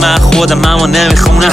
من خودم اما نمی‌خونم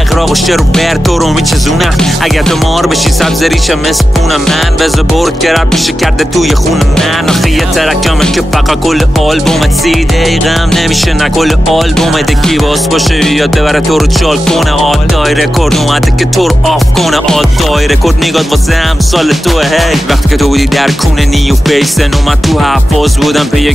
اقراق و شعر و برتو رو میچزونم اگر تو مار بشی سبز ریشه مثل پونم. من بز برد که رب میشه کرده توی خون من. آخه یه ترکمه که فقط کل آلبومت. سی دقیقه هم نمیشه نه کل آلبومت. کی باس باشه یاد ببره تو رو چال کنه. آدای رکورد اومده که تو رو آف کنه. آدای رکورد نگاد واسه هم سال تو هی وقتی که تو بودی در کونه نیو فیسن اومد تو حفاظ بودم پی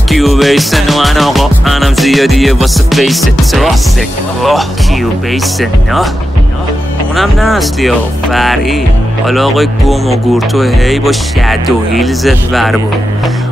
کیو بیسن. و انا آقا انم زیادیه واسه فیست کیو بیسن اونم نه اصلی ها فرعی. حالا آقای گم و گور تو هی با شد و هیل زد ور برو.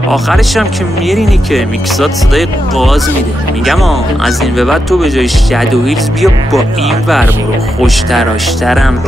آخرش هم که میرینی که میکسات صدای قاز میده. میگم آ از این به بعد تو به جای شد و هیلز بیا با این ور برو. خوشتراشترم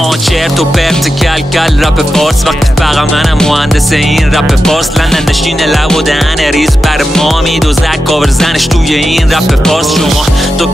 آ چرت و پرت کل کل رپ فارس. وقتی فقط منم مهندس این رپ فارس. لندن نشین لب و دهن ریز بر ما میدوزد. کاور زنش توی این رپ فارس. شما تو